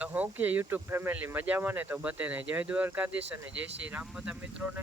તો હું કે યુટ્યુબ ફેમિલી મજામાં ને? તો બધાને જય દ્વારકાધીશ અને જય શ્રી રામ બધા મિત્રોને.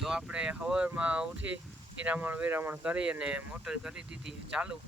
તો આપણે હવારમાં ઉઠી હિરામણ વિરામણ કરી અને મોટર કરી દીધી ચાલુ.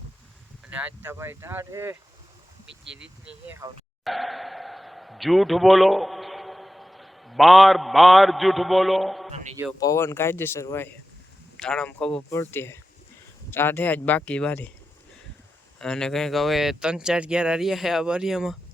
અને આજ તો ભાઈ ઢાઢ હે બીજી રીતની હે હાવ. જૂઠ બોલો બાર બાર જૂઠ બોલો. જો પવન કાયદેસર હોય ધાણામ ખબર પડતી હે. ટાઢે આજ બાકી બારી અને કંઈક હવે ત્રણ ચાર ગ્યાર રહ્યા હે આ બારીયામાં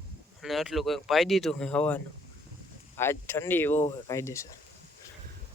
ને આટલું કંઈક પાઈ દીધું છે હવાનું આજ ઠંડી બહુ છે કાયદેસર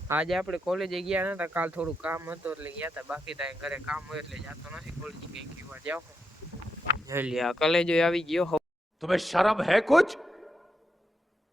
આજે આપણે કોલેજે ગયા નતા કાલ થોડું કામ હતું એટલે ગયા હતા બાકી ત્યાં ઘરે કામ હોય એટલે જતો નથી કોલેજ કંઈક કહેવા જાઓ જલ્દી આ કોલેજો આવી ગયો તમે શરમ હે કુછ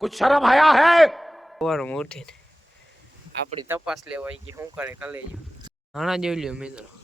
કુછ શરમ આયા હે સવારમાં ઉઠીને આપણી તપાસ લેવાઈ ગઈ શું કરે કોલેજ ઘણા જોઈ લ્યો મિત્રો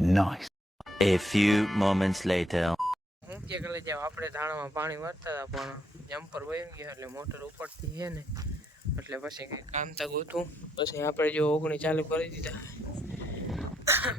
A few moments later. હું કે કલે જાવ આપણે ધાણામાં પાણી વાળતા હતા પણ જમ્પર વહી ગયા એટલે મોટર ઉપરથી છે ને એટલે પછી કંઈ કામ તક ગોતું પછી આપણે જો ઓગણી ચાલુ કરી દીધા.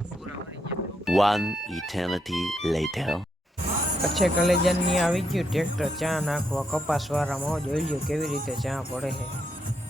પૂરા વળી ગયા One eternity later. પછી કલેજાની આવી ગયું ટ્રેક્ટર ચા નાખવા કપાસ વાળામાં જોઈ લ્યો કેવી રીતે ચા પડે છે.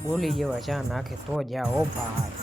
બોલી જેવા ચા નાખે તો જ્યાં ઓ ભાઈ.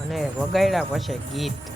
અને વગાડ્યા પછી ગીત.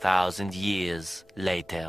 Thousand years later.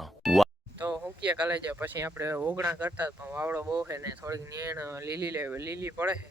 તો હું કે કલેજા પછી આપણે ઓગણા કરતા પણ વાવડો બહુ છે ને થોડીક નેણ લીલી લે લીલી પડે છે.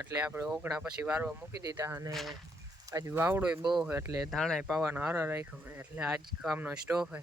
એટલે આપણે ઓગણા પછી વારવા મૂકી દીધા અને આજ વાવડો બહુ છે, એટલે ધાણા પાવાનો હારો રાખ્યો એટલે આજ કામનો સ્ટોપ છે.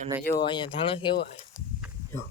અને જો અહીંયા ધાણા કેવા છે, જો.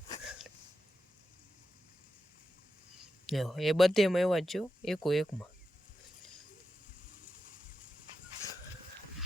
જો, એ બધેમાં એવા જ છો એકો એકમાં.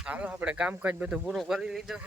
હાલો, આપણે કામકાજ બધું પૂરું કરી લીધું.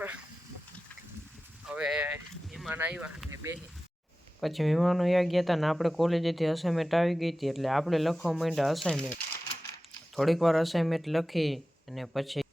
હવે મહેમાન આવ્યા બે પછી મહેમાનો અહીંયા ગયા હતા ને આપણે કોલેજેથી અસાઇનમેન્ટ આવી ગઈ હતી એટલે આપણે લખવા માંડ્યા અસાઇનમેન્ટ થોડીક વાર અસાઇનમેન્ટ લખી અને પછી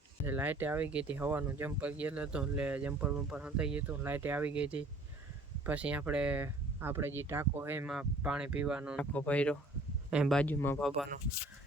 લાઇટે આવી ગઈ હતી, હવાનું જમ્પર ગયેલો હતો એટલે જમ્પર બમ્પર હંતાઈ ગયું હતું લાઇટે આવી ગઈ હતી. પછી આપણે આપણે જે ટાંકો હોય એમાં પાણી પીવાનો ટાંકો ભર્યો. એ બાજુમાં બાબાનો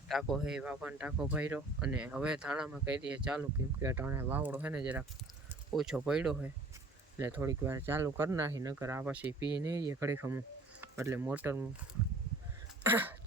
ટાંકો છે બાબાનો ટાંકો ભર્યો અને હવે ધાણામાં કહી દઈએ ચાલુ, કેમ કે ટાણે વાવડો છે ને જરાક ઓછો પડ્યો છે એટલે થોડીક વાર ચાલુ કરી નાખી, નકર આ પછી પી નહીં ઘડી ખમું એટલે મોટર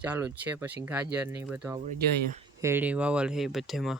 ચાલુ જ છે, પછી ગાજર ને એ બધું આપણે જોઈએ શેરડી વાવલ છે એ બધેમાં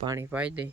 પાણી પાઈ દઈ.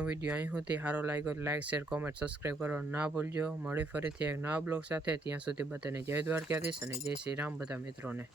વિડીયો અહીં સુધી સારો લાગ્યો તો લાઈક શેર કોમેન્ટ સબસ્ક્રાઈબ કરવાનું ના ભૂલજો મળી ફરીથી એક નવા બ્લોગ સાથે ત્યાં સુધી બધાને જય દ્વારકાધીશ અને જય શ્રી રામ બધા મિત્રોને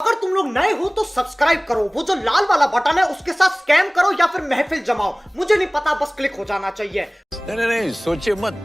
अगर तुम लोग नए हो तो सब्सक्राइब करो वो जो लाल वाला बटन है उसके साथ स्कैम करो या फिर महफिल जमाओ मुझे नहीं पता बस क्लिक हो जाना चाहिए नहीं नहीं नहीं सोचिए मत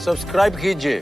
सब्सक्राइब कीजिए